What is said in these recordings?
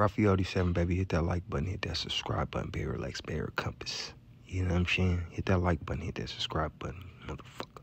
Rafael 7 baby, hit that like button, hit that subscribe button, Bear Relax, Bay Area Compass. You know what I'm saying? Hit that like button, hit that subscribe button, motherfucker.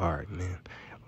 All right, man.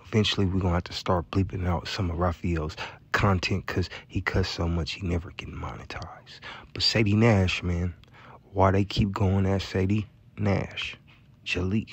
Eventually, we're going to have to start bleeping out some of Rafael's content because he cuss so much he never getting monetized. But Ceddy Nash, man, why they keep going at Ceddy Nash? Jaleec.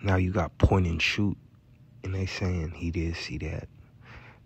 Now you got point and shoot, and they saying he did see that.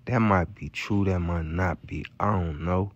That might be true, that might not be. I don't know.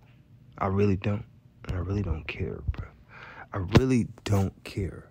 I really don't. I really don't care, bro. I really don't care.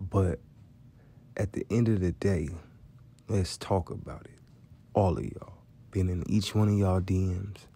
But at the end of the day, let's talk about it. All of y'all. Been in each one of y'all DMs.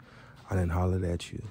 I didn't holler at you.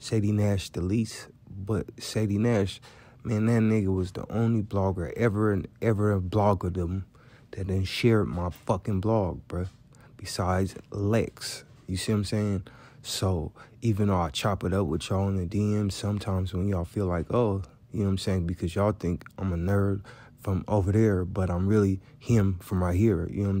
Ceddy Nash the least, but Ceddy Nash, man, that nigga was the only blogger ever and ever a blogger them that then shared my fucking blog, bruh. Besides Lex. You see what I'm saying? So even though I chop it up with y'all in the DMs, sometimes when y'all feel like, oh, you know what I'm saying, because y'all think I'm a nerd from over there, but I'm really him from right here. You know what I'm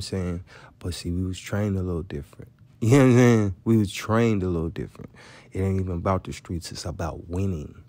saying? But see, we was trained a little different. You know what I'm saying? We was trained a little different. It ain't even about the streets. It's about winning.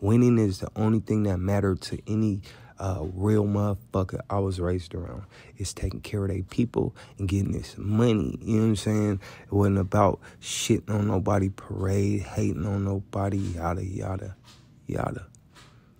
Winning is the only thing that mattered to any real motherfucker I was raised around. It's taking care of their people and getting this money. You know what I'm saying? It wasn't about shitting on nobody, parade, hating on nobody, yada, yada, yada.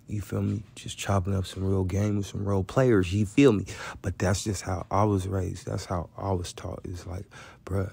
You feel me? Just chopping up some real game with some real players. You feel me? But that's just how I was raised. That's how I was taught. It's like, bruh,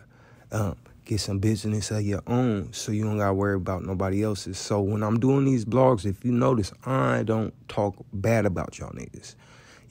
um, get some business of your own so you don't gotta worry about nobody else's. So when I'm doing these blogs, if you notice, I don't talk bad about y'all niggas.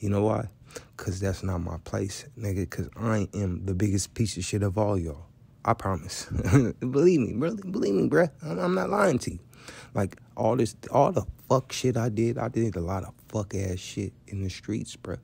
You know why? Cause that's not my place, nigga. Cause I am the biggest piece of shit of all y'all. I promise. believe me, really, believe me, bruh. I'm, I'm not lying to you. Like all this, all the fuck shit I did, I did a lot of fuck ass shit in the streets, bro.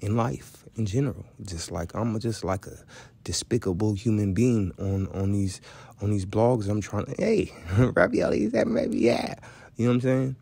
In life, in general, just like I'm just like a despicable human being on on these on these blogs. I'm trying to, hey, ravioli, is that maybe? Yeah, you know what I'm saying.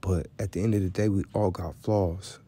But at the end of the day, we all got flaws.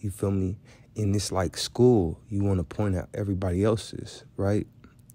You feel me? In this like school, you want to point out everybody else's, right?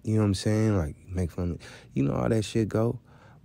You know what I'm saying? Like make fun of, you know how that shit go.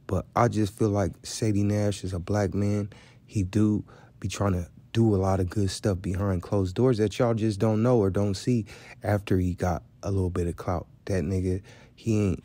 But I just feel like Ceddy Nash is a black man. He do be trying to do a lot of good stuff behind closed doors that y'all just don't know or don't see after he got a little bit of clout. That nigga, he ain't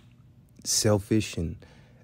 selfish and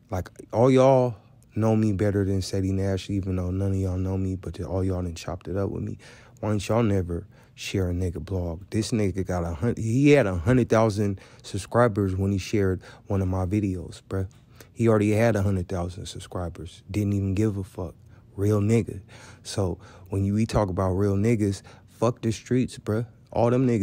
like all y'all know me better than Ceddy Nash, even though none of y'all know me, but all y'all done chopped it up with me. Why don't y'all never share a nigga blog? This nigga got a hundred, he had a hundred thousand subscribers when he shared one of my videos, bruh. He already had a hundred thousand subscribers. Didn't even give a fuck. Real nigga. So when you we talk about real niggas, fuck the streets, bruh. All them niggas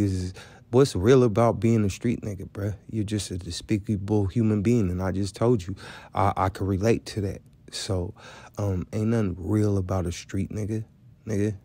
is what's real about being a street nigga, bruh? You're just a despicable human being, and I just told you I, I could relate to that. So, um, ain't nothing real about a street nigga, nigga.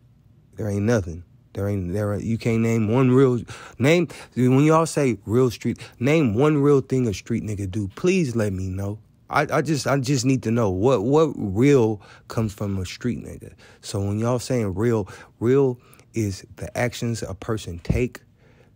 There ain't nothing. There ain't there. You can't name one real name. When y'all say real street, name one real thing a street nigga do. Please let me know. I, I just I just need to know what what real comes from a street nigga. So when y'all saying real, real is the actions a person take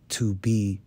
to be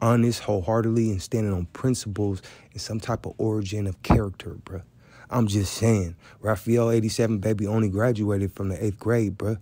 honest wholeheartedly and standing on principles and some type of origin of character, bruh. I'm just saying, Rafael 87 baby only graduated from the eighth grade, bruh.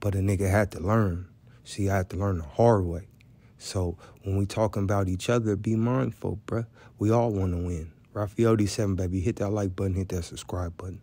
But a nigga had to learn. See, I had to learn the hard way. So when we talking about each other, be mindful, bruh. We all want to win. Rafael D7, baby. Hit that like button, hit that subscribe button.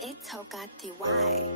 It's Togati Y.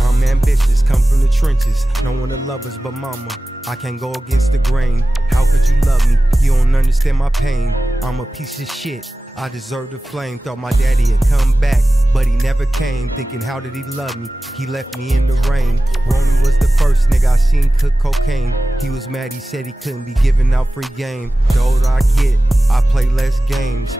I'm ambitious, come from the trenches. No one to love us but mama. I can't go against the grain. How could you love me? You don't understand my pain. I'm a piece of shit. I deserve the flame. Thought my daddy had come back, but he never came. Thinking, how did he love me? He left me in the rain. Ronnie was the first nigga I seen cook cocaine. He was mad, he said he couldn't be giving out free game. The older I get, I play less games.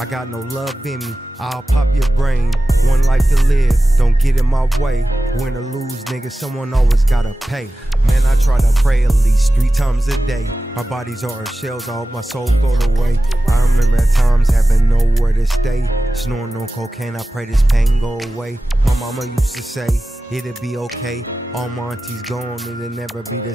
I got no love in me. I'll pop your brain. One life to live, don't get in my way. Win or lose, nigga, someone always gotta pay. Man, I try to pray at least three times a day. My bodies are shells, I hope my soul float away. I remember at times having nowhere to stay. Snoring on cocaine, I pray this pain go away. My mama used to say, it'll be okay. All my aunties gone, it'll never be the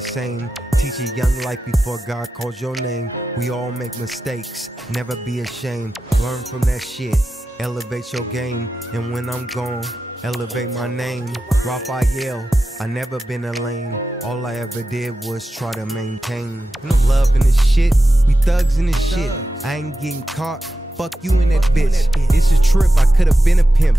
same. Teach a young life before God calls your name. We all make mistakes, never be ashamed. Learn from that shit, elevate your game. And when I'm gone, elevate my name. Rafael, I never been a lame. All I ever did was try to maintain. No love in this shit, we thugs in this shit. I ain't getting caught. Fuck you and that bitch. It's a trip. I could have been a pimp.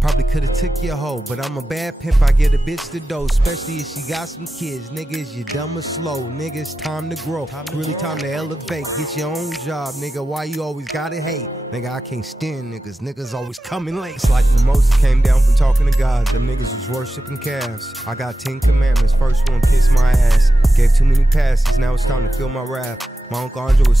Probably could have took your hoe, but I'm a bad pimp. I get a bitch the dough, especially if she got some kids. Niggas, you dumb or slow. Niggas, time to grow. Really time to elevate. Get your own job, nigga. Why you always gotta hate? Nigga, I can't stand niggas. Niggas always coming late. It's like when Moses came down from talking to God. Them niggas was worshiping calves. I got 10 commandments. First one, kiss my ass. Gave too many passes. Now it's time to feel my wrath. My Uncle Andre was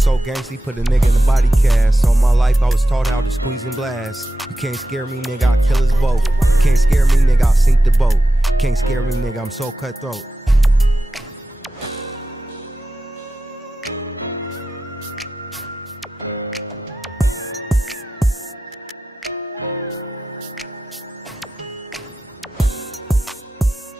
so gangsty, put a nigga in the body cast. All my life I was taught how to squeeze and blast. You can't scare me, nigga, I'll kill us both. You can't scare me, nigga, I'll sink the boat. Can't scare me, nigga, I'm so cutthroat.